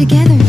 together.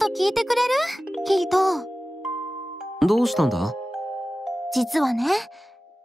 と聞いてくれる？ヒート。どうしたんだ？実はね、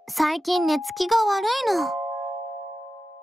最近寝つきが悪いの。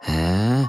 へえ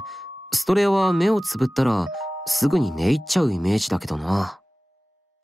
ストレアは目をつぶったらすぐに寝入っちゃうイメージだけどな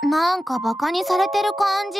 なんかバカにされてる感じ。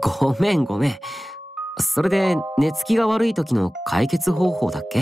ごめんごめんそれで寝つきが悪い時の解決方法だっけ？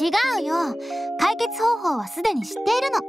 違うよ。解決方法はすでに知っているの。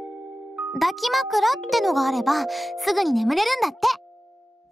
抱き枕ってのがあれば、すぐに眠れるんだって。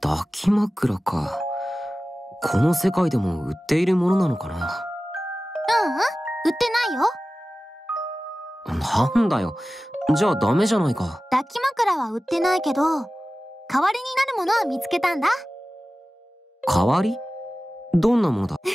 抱き枕か。この世界でも売っているものなのかな？ううん、売ってないよ。なんだよ。じゃあダメじゃないか。抱き枕は売ってないけど、代わりになるものは見つけたんだ。代わり？どんなものだ？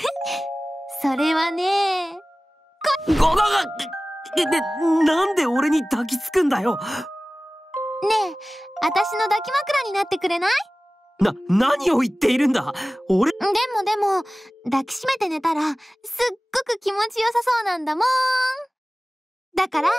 それはね、ごごごえでなんで俺に抱きつくんだよ？ねえ、私の抱き枕になってくれない？な何を言っているんだ？俺？でもでも、抱きしめて寝たら、すっごく気持ちよさそうなんだもん。だから、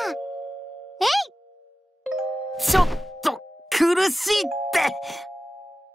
ちょっと苦しいって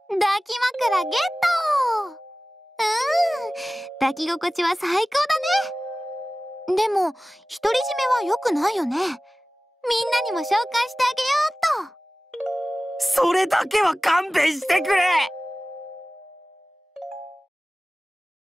抱き枕ゲットうん、抱き心地は最高だね。でも、独り占めは良くないよね。みんなにも紹介してあげようっと。それだけは勘弁してくれ。